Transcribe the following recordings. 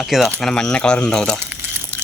ആക്കിയതാ. അങ്ങനെ മഞ്ഞ കളർ ഉണ്ടാവും ഇതാ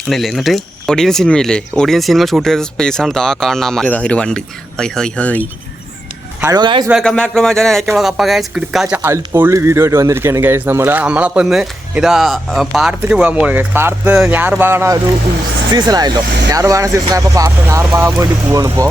ഉണ്ടല്ലേ എന്നിട്ട് ഒടിയൻ സിനിമയില്ലേ ഒടിയൻ സിനിമ ഷൂട്ട് ചെയ്ത സ്പേസ് ആണ് കാണുന്ന ആ മാറിയതാ ഒരു വണ്ട്. Hi hi hi. Hello guys welcome back to my channel ഏറ്റവും അപ്പം ഗൈസ് കിടക്കാച്ച അൽപ്പൊള്ളി വീഡിയോ ആയിട്ട് വന്നിരിക്കുകയാണ് ഗൈസ് നമ്മൾ നമ്മളപ്പം ഇന്ന് ഇതാ പാടത്തേക്ക് പോകാൻ പോകണം ഗൈസ് പാടത്ത് ഞാറ് പാകണ ഒരു സീസണായല്ലോ സീസൺ ആയപ്പോൾ പാടത്ത് ഞാറ് പാകാൻ വേണ്ടി പോവാണ് ഇപ്പോൾ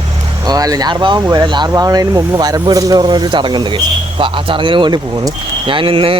അല്ല ഞാറ് പാകാൻ പോകില്ല ഞാറ് പാകണതിന് മുമ്പ് വരമ്പിടുന്ന പറഞ്ഞൊരു ചടങ്ങുണ്ട് ഗൈസ് അപ്പോൾ ആ ചടങ്ങിന് വേണ്ടി പോകുന്നു ഞാനിന്ന്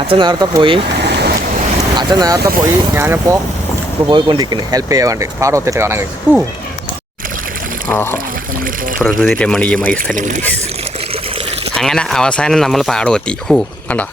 അച്ഛൻ നേരത്തെ പോയി. അച്ഛൻ നേരത്തെ പോയി ഞാനിപ്പോൾ ഇപ്പോൾ പോയിക്കൊണ്ടിരിക്കുന്നത് ഹെൽപ്പ് ചെയ്യാൻ വേണ്ടി പാടം ഒത്തിട്ട് കാണാൻ കഴിച്ചു. ആഹാ. പ്രകൃതി രമണീയമായി സ്ഥലം അങ്ങനെ അവസാനം നമ്മൾ പാടം എത്തി. ഹൂ കണ്ടോ?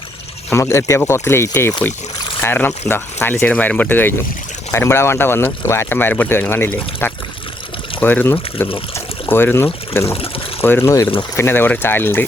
നമുക്ക് എത്തിയപ്പോൾ കുറച്ച് ലേറ്റ് ആയിപ്പോയി പോയി. കാരണം എന്താ നാല് സൈഡും വരമ്പിട്ട് കഴിഞ്ഞു. വരുമ്പോഴാ വേണ്ട വന്ന് വാറ്റം വരമ്പിട്ട് കഴിഞ്ഞു. കണ്ടില്ലേ? ടക്ക് കോരുന്നു ഇടുന്നു. കോരുന്നു ഇടുന്നു. കോരുന്നു ഇടുന്നു. പിന്നെ അതേപോലെ ചാലുണ്ട്.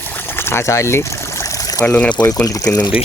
ആ ചാലിൽ വെള്ളം ഇങ്ങനെ പോയിക്കൊണ്ടിരിക്കുന്നുണ്ട്.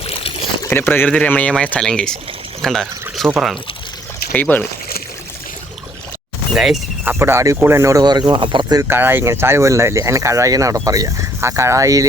പിന്നെ പ്രകൃതി രമണീയമായ സ്ഥലം കേസ് കണ്ട സൂപ്പറാണ്. കൈപ്പാണ് ഗൈസ് അപ്പോൾ ഡാഡി കൂടെ എന്നോട് പറയും അപ്പുറത്ത് കഴായി ഇങ്ങനെ ചായ പോലെ ഉണ്ടാവില്ലേ അതിന് കഴായി എന്നാണ് അവിടെ പറയുക ആ കഴായിൽ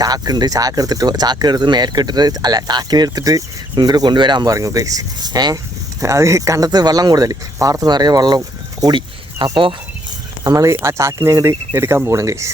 ചാക്കുണ്ട്. ചാക്ക് എടുത്തിട്ട് ചാക്ക് എടുത്ത് മേൽക്കിട്ടിട്ട് അല്ല ചാക്കിനെ എടുത്തിട്ട് ഇങ്ങോട്ട് കൊണ്ടുവരാൻ പറഞ്ഞു ഗൈസ് ഏ? അത് കണ്ടത്ത് വെള്ളം കൂടുതൽ. പാടത്ത് നിറയെ വെള്ളം കൂടി. അപ്പോൾ നമ്മൾ ആ ചാക്കിനെ അങ്ങോട്ട് എടുക്കാൻ പോകണം ഗൈസ്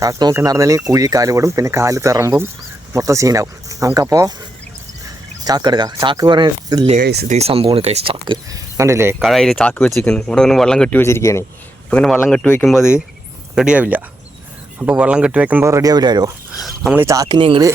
ചാക്ക് നോക്കി നടന്നില്ലെങ്കിൽ കുഴി കാൽ പിന്നെ കാൽ തിറമ്പും മൊത്തം സീനാവും നമുക്കപ്പോൾ ചാക്ക് എടുക്കാം. ചാക്ക് പറഞ്ഞില്ലേ കൈസ് ഇത് സംഭവമാണ് കൈസ് ചാക്ക്. കണ്ടില്ലേ? കഴയിൽ ചാക്ക് വെച്ചിരിക്കുന്നു. ഇവിടെ ഇങ്ങനെ വെള്ളം കെട്ടി വെച്ചിരിക്കുകയാണ്. അപ്പോൾ ഇങ്ങനെ വെള്ളം കെട്ടി വയ്ക്കുമ്പോൾ അത് റെഡിയാവില്ല അപ്പോൾ വെള്ളം കെട്ടി വയ്ക്കുമ്പോൾ റെഡിയാവില്ലല്ലോ നമ്മൾ ഈ ചാക്കിനെ ഇങ്ങോട്ട്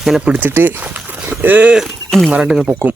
ഇങ്ങനെ പിടിച്ചിട്ട് വരണ്ട് ഇങ്ങനെ പൊക്കും.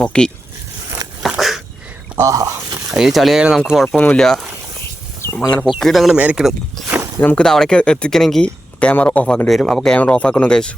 പൊക്കി. ആഹാ. അതിൽ ചളിയായാലും നമുക്ക് കുഴപ്പമൊന്നുമില്ല. അങ്ങനെ പൊക്കിയിട്ട് അങ്ങോട്ട് മേലിക്കിടും നമുക്കിത് അവിടേക്ക് എത്തിക്കണമെങ്കിൽ ക്യാമറ ഓഫ് ആക്കേണ്ടി വരും. അപ്പോൾ ക്യാമറ ഓഫ് ആക്കണം ഗൈസ്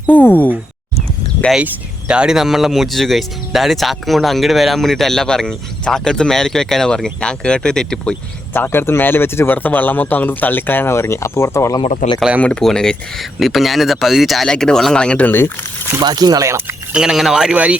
ഗൈസ് ഡാഡി നമ്മളെ മൂച്ചു ഗൈസ് ഡാഡി ചാക്കും കൊണ്ട് അങ്ങോട്ട് വരാൻ വേണ്ടിയിട്ട് അല്ല പറഞ്ഞു. ചാക്കെടുത്ത് മേലേക്ക് വെക്കാനാണ് പറഞ്ഞു. ഞാൻ കേട്ട് തെറ്റിപ്പോയി. ചാക്കെടുത്ത് മേലെ വെച്ചിട്ട് ഇവിടുത്തെ വെള്ളം മൊത്തം അങ്ങോട്ട് തള്ളിക്കളയാനാണ് പറഞ്ഞു. അപ്പോൾ ഇവിടുത്തെ വെള്ളം മൊത്തം തള്ളിക്കളയാൻ വേണ്ടി പോവാണ് ഗൈസ് ഇപ്പം ഞാനിത് പകുതി ചാലാക്കിയിട്ട് വെള്ളം കളഞ്ഞിട്ടുണ്ട്. ബാക്കിയും കളയണം. ഇങ്ങനെ അങ്ങനെ വാരി വാരി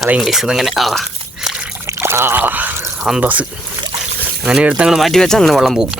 കളയും ഗൈസ് അതങ്ങനെ ആ. ആ അന്തസ് അങ്ങനെ എടുത്ത് അങ്ങോട്ട് മാറ്റി വെച്ചാൽ അങ്ങനെ വെള്ളം പോകും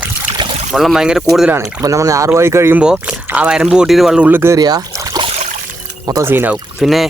വെള്ളം ഭയങ്കര കൂടുതലാണ്. അപ്പോൾ നമ്മൾ ആറ് പോയി കഴിയുമ്പോൾ ആ വരമ്പ് കൂട്ടിയിട്ട് വെള്ളം ഉള്ളിൽ കയറിയാൽ മൊത്തം സീനാവും പിന്നെ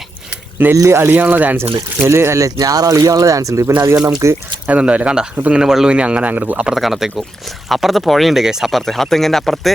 നെല്ല് അളിയാനുള്ള ചാൻസ് ഉണ്ട്. നെല്ല് അല്ല ഞാറ് അളിയാനുള്ള ചാൻസ് ഉണ്ട്. പിന്നെ അധികം നമുക്ക് അതുണ്ടാവില്ല കണ്ട ഇപ്പം ഇങ്ങനെ വെള്ളം ഇനി അങ്ങനെ അങ്ങോട്ട് പോകും അപ്പുറത്തെ കണ്ടത്തേക്ക് പോകും അപ്പുറത്തെ പുഴയുണ്ട് കേസ് അപ്പുറത്ത്. ആ തെങ്ങിന്റെ അപ്പുറത്ത്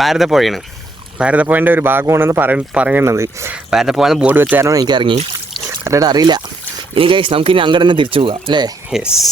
ഭാരതപ്പുഴയാണ് ഭാരതപ്പുഴന്റെ ഒരു ഭാഗമാണെന്ന് പറയ പറയുന്നത്. ഭാരതപ്പുഴ ബോർഡ് വെച്ചായിരുന്നു എനിക്ക് ഇറങ്ങി കറക്റ്റായിട്ട് അറിയില്ല. ഇനി കേസ് നമുക്ക് ഇനി അങ്ങോട്ട് തന്നെ തിരിച്ചു പോകാം അല്ലേ? യെസ്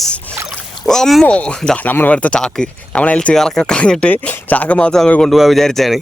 അമ്മോ ഇതാ നമ്മൾ ഇവിടുത്തെ ചാക്ക്. നമ്മളതിൽ ചേറൊക്കെ കളഞ്ഞിട്ട് ചാക്ക് മാത്രം അങ്ങോട്ട് കൊണ്ടുപോകാൻ വിചാരിച്ചാണ്.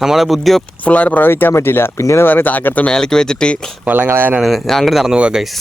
നമ്മളെ ബുദ്ധി ഫുള്ളായിട്ട് പ്രയോഗിക്കാൻ പറ്റില്ല പിന്നീട് പറഞ്ഞ് താക്കത്ത് മേലേക്ക് വെച്ചിട്ട് വെള്ളം കളയാനാണ്. ഞാൻ അങ്ങോട്ട് നടന്നു പോകാം ഗൈസ്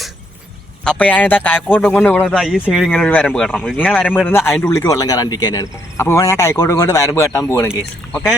അപ്പോൾ ഞാനിതാ കൈക്കോട്ടും കൊണ്ട് ഇവിടെ ഈ സൈഡ് ഇങ്ങനെ ഒരു വരമ്പ് കെട്ടണം. ഇങ്ങനെ വരമ്പ് കിട്ടുന്നത് അതിന്റെ ഉള്ളിലേക്ക് വെള്ളം കയറാണ്ടിരിക്കാനാണ്. അപ്പോൾ ഇവിടെ ഞാൻ കൈക്കോട്ടും കൊണ്ട് വരമ്പ് കെട്ടാൻ പോകണം ഗൈസ് ഓക്കെ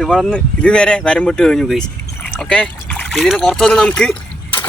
ഇത് ഇവിടെ നിന്ന് ഇതുവരെ വരമ്പിട്ട് കഴിഞ്ഞു ഗൈസ് ഓക്കെ ഇതിൽ കുറച്ചൊന്ന് നമുക്ക്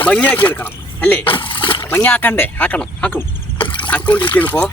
ഭംഗിയാക്കി എടുക്കണം. അല്ലേ? ഭംഗിയാക്കണ്ടേ? ആക്കണം. ആക്കും. ആക്കിക്കൊണ്ടിരിക്കുന്നു ഇപ്പോൾ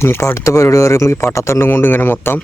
ഇനിയിപ്പോൾ അടുത്ത പരിപാടി പറയുമ്പോൾ ഈ പട്ടത്തണ്ടും കൊണ്ട് ഇങ്ങനെ മൊത്തം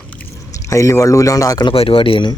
അതിൽ വെള്ളമില്ലാണ്ട് ആക്കുന്ന പരിപാടിയാണ്.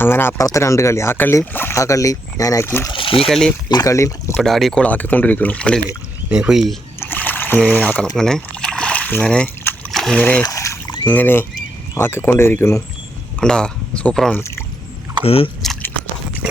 അങ്ങനെ അപ്പുറത്തെ രണ്ട് കളി. ആ കളി ആ കളി ഞാനാക്കി. ഈ കളി ഈ കളി ഇപ്പോൾ ഡാഡി കോൾ ആക്കിക്കൊണ്ടിരിക്കുന്നു കണ്ടില്ലേ? നീ ഹുയ്. ഇങ്ങനെ ആക്കണം. അങ്ങനെ ഇങ്ങനെ ഇങ്ങനെ ഇങ്ങനെ ആക്കിക്കൊണ്ടേയിരിക്കുന്നു കണ്ടാ? സൂപ്പറാണ്.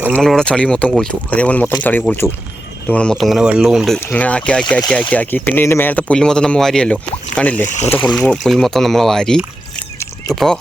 നമ്മളിവിടെ ചളി മൊത്തം കുളിച്ചു. അതേപോലെ മൊത്തം ചളി കുളിച്ചു. ഇതുപോലെ മൊത്തം ഇങ്ങനെ വെള്ളവും ഉണ്ട്. ഇങ്ങനെ ആക്കി ആക്കി ആക്കി ആക്കി ആക്കി. പിന്നെ ഇതിന്റെ മേലത്തെ പുല്ല് മൊത്തം നമ്മൾ വാരിയല്ലോ. കണ്ടില്ലേ? ഇവിടുത്തെ ഫുൾ പുല്ല് മൊത്തം നമ്മൾ വാരി. ഇപ്പോൾ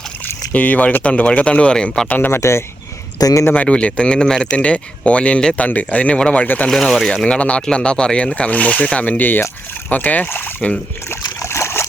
ഈ വഴുകത്തണ്ട് വഴുകത്തണ്ട് പറയും. പട്ടന്റെ മറ്റേ തെങ്ങിന്റെ മരമില്ലേ തെങ്ങിന്റെ മരത്തിന്റെ ഓലിന്റെ തണ്ട്. അതിന് ഇവിടെ വഴുകത്തണ്ട് എന്ന് പറയുക നിങ്ങളുടെ നാട്ടിൽ എന്താ പറയുക കമന്റ് ബോക്സിൽ കമന്റ് ചെയ്യുക ഓക്കെ?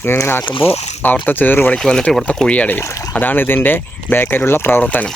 ഇങ്ങനെ ആക്കുമ്പോൾ അവിടുത്തെ ചേറ് ഇവിടേക്ക് വന്നിട്ട് ഇവിടുത്തെ കുഴി അടയും. അതാണ് ഇതിന്റെ ബേക്കലുള്ള പ്രവർത്തനം.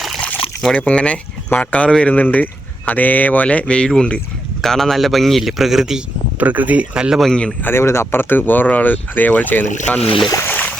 ഇവിടെ ഇപ്പം ഇങ്ങനെ മഴക്കാറ് വരുന്നുണ്ട്. അതേപോലെ വെയിലും ഉണ്ട്. കാണാൻ നല്ല ഭംഗിയില്ലേ? പ്രകൃതി പ്രകൃതി നല്ല ഭംഗിയാണ്. അതേപോലെ ഇത് അപ്പുറത്ത് വേറൊരാൾ അതേപോലെ ചെയ്യുന്നുണ്ട്. കാണുന്നില്ലേ?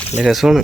നല്ല രസമാണ്.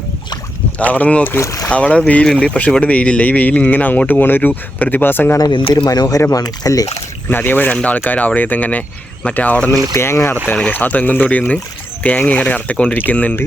അവിടെ നിന്ന് നോക്ക്. അവിടെ വെയിലുണ്ട് പക്ഷെ ഇവിടെ വെയിലില്ല. ഈ വെയിൽ ഇങ്ങനെ അങ്ങോട്ട് പോകുന്ന ഒരു പ്രതിഭാസം കാണാൻ എന്തൊരു മനോഹരമാണ് അല്ലേ? പിന്നെ അതേപോലെ രണ്ടാൾക്കാർ അവിടെ ഇങ്ങനെ മറ്റേ അവിടെ നിന്ന് തേങ്ങ കടത്തുകയാണ് ആ തെങ്ങും തൊടിയിൽ നിന്ന് തേങ്ങ ഇങ്ങനെ കടത്തിക്കൊണ്ടിരിക്കുന്നുണ്ട്.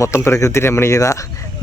മൊത്തം പ്രകൃതി രമണീയത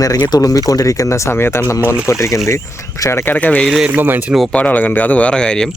നിറഞ്ഞു തുളുമ്പിക്കൊണ്ടിരിക്കുന്ന സമയത്താണ് നമ്മൾ വന്ന് പോയിട്ടിരിക്കുന്നത്. പക്ഷേ ഇടയ്ക്കിടയ്ക്ക് വെയിൽ വരുമ്പോൾ മനുഷ്യന്റെ ഊപ്പാട് ഇളകുന്നുണ്ട്. അത് വേറെ കാര്യം.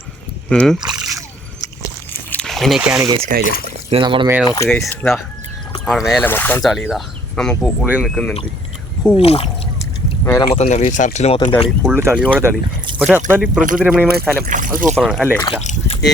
ഇങ്ങനെയൊക്കെയാണ് ഗൈസ് കാര്യം. ഇത് നമ്മുടെ മേലെ നോക്ക് ഗൈസ് ഇതാ നമ്മുടെ മേലെ മൊത്തം ചളി ഇതാ. നമുക്ക് ഉള്ളിൽ നിൽക്കുന്നുണ്ട്. ഹൂ. മേലെ മൊത്തം ചളി ഷർട്ടിൽ മൊത്തം ചളി ഫുള്ള് ചളിയോടെ ചളി. പക്ഷെ അത്രയും പ്രകൃതി രമണീയമായ സ്ഥലം. അത് സൂപ്പറാണ് അല്ലേ? ഏ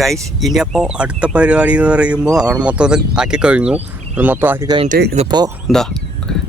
ഗൈസ് ഇനി അപ്പോൾ അടുത്ത പരിപാടി എന്ന് പറയുമ്പോൾ അവിടെ മൊത്തം ഇത് ആക്കി കഴിഞ്ഞു. അത് മൊത്തം ആക്കി കഴിഞ്ഞിട്ട് ഇതിപ്പോൾ എന്താ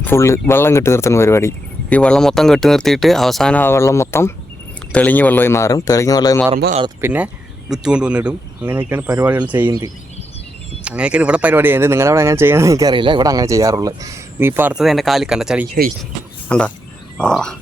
ഫുള്ള് വെള്ളം കെട്ടി നിർത്തുന്ന പരിപാടി. ഈ വെള്ളം മൊത്തം കെട്ടി നിർത്തിയിട്ട് അവസാനം ആ വെള്ളം മൊത്തം തെളിഞ്ഞ് വെള്ളമായി മാറും. തെളിഞ്ഞ് വെള്ളമായി മാറുമ്പോൾ അടുത്ത് പിന്നെ വിത്ത് കൊണ്ടുവന്നിടും അങ്ങനെയൊക്കെയാണ് പരിപാടികൾ ചെയ്യുന്നത്. അങ്ങനെയൊക്കെയാണ് ഇവിടെ പരിപാടി ചെയ്യുന്നത്. നിങ്ങളവിടെ അങ്ങനെ ചെയ്യണമെന്ന് എനിക്കറിയില്ല. ഇവിടെ അങ്ങനെ ചെയ്യാറുള്ളത് നീ ഇപ്പോൾ അടുത്തത് എന്റെ കാലിൽ കണ്ട ചളി. ഹേയ് കണ്ട? ആ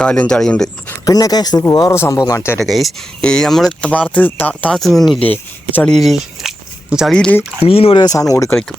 കാലും ചളിയുണ്ട്. പിന്നെ ഗൈസ് നിങ്ങൾക്ക് വേറൊരു സംഭവം കാണിച്ചായിട്ട് ഗൈസ് ഈ നമ്മൾ പാർത്ത് താഴ്ത്ത് നിന്നില്ലേ? ചളിയിൽ ചളിയിൽ മീൻ പോലെ സാധനം ഓടിക്കളിക്കും.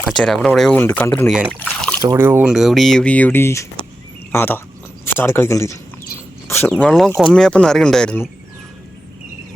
കാണിച്ചു അവിടെ എവിടെയോ ഉണ്ട്. കണ്ടിട്ടുണ്ട് ഞാൻ. എവിടെയോ ഉണ്ട്. എവിടെ എവിടെ എവിടെ? അതാ ചാടിക്കളിക്കുന്നുണ്ട്. പക്ഷെ വെള്ളം കൊമ്മയപ്പം നിറയുണ്ടായിരുന്നു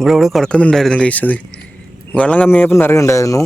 ഇവിടെ ഇവിടെ കിടക്കുന്നുണ്ടായിരുന്നു ഗൈസ് അത്. വെള്ളം കമ്മിയായപ്പോൾ നിറയുണ്ടായിരുന്നു.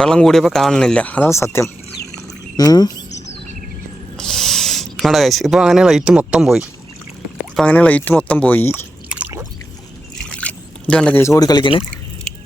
വെള്ളം കൂടിയപ്പോൾ കാണുന്നില്ല. അതാണ് സത്യം. വേണ്ട കൈസ് ഇപ്പോൾ അങ്ങനെ ലൈറ്റ് മൊത്തം പോയി. ഇപ്പോൾ അങ്ങനെ ലൈറ്റ് മൊത്തം പോയി. ഇത് കണ്ട കേസ് ഓടി കളിക്കണേ?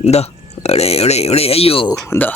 എന്താ എവിടെ എവിടെ എവിടെ അയ്യോ എന്താ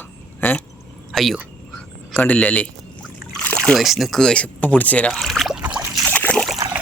ഏ? അയ്യോ കണ്ടില്ല അല്ലേ? നിക്ക് കൈസ് നിൽക്ക് കൈസ് ഇപ്പോൾ പിടിച്ചു തരാം.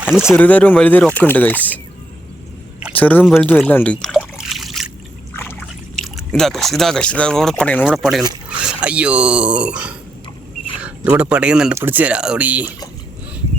അതിന് ചെറുതരും വലുതരും ഒക്കെ ഉണ്ട് കൈസ് ചെറുതും വലുതും എല്ലാം ഉണ്ട്. ഇതാ കൈസ് ഇതാ കൈസ് ഇതാ ഇവിടെ പടയുന്നു ഇവിടെ പടയുന്നു അയ്യോ. ഇവിടെ പടയുന്നുണ്ട് പിടിച്ചു തരാം. അവിടെ ഈ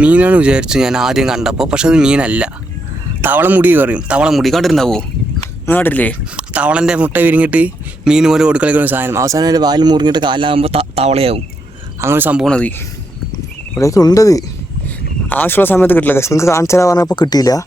മീനാണ് വിചാരിച്ചു ഞാൻ ആദ്യം കണ്ടപ്പോൾ പക്ഷെ അത് മീനല്ല. തവള മുടി പറയും തവള മുടി കണ്ടിട്ടുണ്ടാവോ? കണ്ടിട്ടില്ലേ? തവളന്റെ മുട്ട വിരിഞ്ഞിട്ട് മീൻ പോലെ ഓടിക്കളിക്കുന്ന സാധനം. അവസാനം അതിന്റെ വാലിൽ മുറിഞ്ഞിട്ട് കാലാകുമ്പോൾ തവളയാവും. അങ്ങനെ ഒരു സംഭവമാണ് അത്. ഇവിടേക്ക് ഉണ്ടത്. ആവശ്യമുള്ള സമയത്ത് കിട്ടില്ല. നിങ്ങൾക്ക് കാണിച്ചാൽ പറഞ്ഞപ്പോൾ കിട്ടിയില്ല.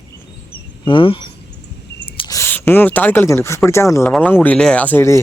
ഉം. നിങ്ങൾ താഴെ കളിക്കുന്നുണ്ട് പക്ഷെ പിടിക്കാൻ കിട്ടില്ല വെള്ളം കൂടിയില്ലേ ആ സൈഡ്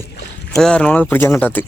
അത് അത് പിടിക്കാൻ കിട്ടാത്തത്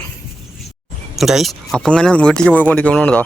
ഗൈസ് അപ്പം ഇങ്ങനെ വീട്ടിലേക്ക് പോയിക്കൊണ്ടിരിക്കുന്നതാ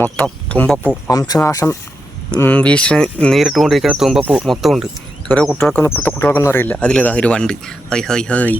മൊത്തം തുമ്പപ്പൂ വംശനാശം ഭീഷണി നേരിട്ടുകൊണ്ടിരിക്കുന്ന തുമ്പപ്പൂ മൊത്തം ഉണ്ട് ചെറിയ കുട്ടികൾക്കൊന്നും ഇപ്പോഴത്തെ കുട്ടികൾക്കൊന്നും അറിയില്ല. അതിലേതാ ഒരു വണ്ടി. Hi hi hi.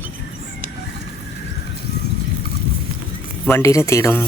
വണ്ടീനെ തേടും.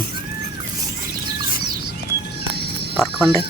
പറക്കണ്ടേ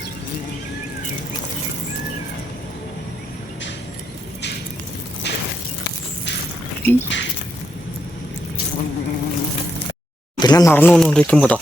പിന്നെ നടന്നു വന്നുകൊണ്ടിരിക്കുമ്പോൾ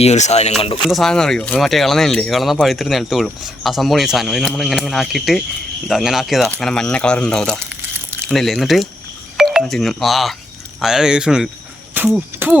ഈ ഒരു സാധനം കണ്ടു. എന്താ സാധനം അറിയോ? മറ്റേ ഇളനല്ലേ ഇളന്ന പഴുത്തിട്ട് നിലത്ത് വീഴും. ആ സംഭവം ഈ സാധനം. അത് നമ്മൾ ഇങ്ങനെ ഇങ്ങനെ ആക്കിയിട്ട് ഇതാ അങ്ങനെ ആക്കിയതാ. അങ്ങനെ മഞ്ഞ കളർ ഉണ്ടാവും ഇതാ. എന്നിട്ട് തിന്നും. ആ അയാൾ പൂ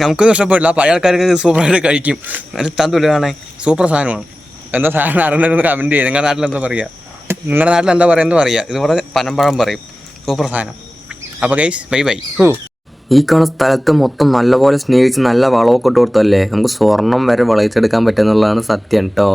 നമുക്കൊന്നും ഇഷ്ടപ്പെടില്ല. പഴയ ആൾക്കാർക്ക് സൂപ്പറായിട്ട് കഴിക്കും. എന്നിട്ട് തന്തുല്ല കാണാൻ സൂപ്പർ സാധനമാണ്. എന്താ സാധനം അറിയണമെന്ന് കമന്റ് ചെയ്യുക നിങ്ങളുടെ നാട്ടിൽ എന്താ പറയുക നിങ്ങളുടെ നാട്ടിൽ എന്താ പറയുന്നത് പറയുക ഇതിവിടെ പനമ്പഴം പറയും. സൂപ്പർ സാധനം. അപ്പോൾ ഗൈസ് ബൈ ബൈ ഹൂ. ഈ കാണുന്ന സ്ഥലത്ത് മൊത്തം നല്ലപോലെ സ്നേഹിച്ച് നല്ല വളമൊക്കെ ഇട്ട് കൊടുത്തല്ലേ നമുക്ക് സ്വർണം വരെ വളയിച്ചെടുക്കാൻ പറ്റുന്നുള്ളതാണ് സത്യം കേട്ടോ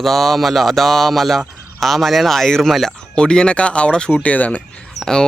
അതാ മല അതാ മല ആ മലയാണ് അയർമല ഒടിയനൊക്കെ അവിടെ ഷൂട്ട് ചെയ്തതാണ്.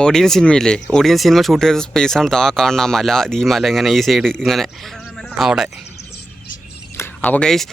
ഒടിയൻ സിനിമയില്ലേ ഒടിയൻ സിനിമ ഷൂട്ട് ചെയ്ത സ്പേസാണ് ആ കാണുന്ന ആ മല ഈ മല ഇങ്ങനെ ഈ സൈഡ് ഇങ്ങനെ അവിടെ. അപ്പോൾ ഗൈസ്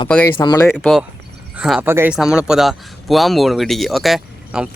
അപ്പോൾ ഗൈസ് നമ്മൾ ഇപ്പോൾ അപ്പോൾ ഗൈസ് നമ്മളിപ്പോൾ ഇതാ പോകാൻ പോകണം വീട്ടിലേക്ക് ഓക്കെ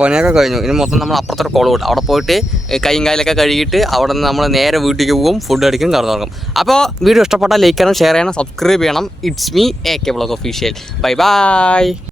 പണിയൊക്കെ കഴിഞ്ഞു. ഇനി മൊത്തം നമ്മൾ അപ്പുറത്തൊരു കിട്ടും അവിടെ പോയിട്ട് കൈയും കാലൊക്കെ കഴുകിയിട്ട് അവിടെ നിന്ന് നമ്മൾ നേരെ വീട്ടിലേക്ക് പോകും ഫുഡ് അടിക്കും കറന്നു തുടങ്ങും അപ്പോൾ വീഡിയോ ഇഷ്ടപ്പെട്ടാൽ ലൈക്ക് ചെയ്യണം ഷെയർ ചെയ്യണം സബ്സ്ക്രൈബ് ചെയ്യണം. It's me A K blog official bye bye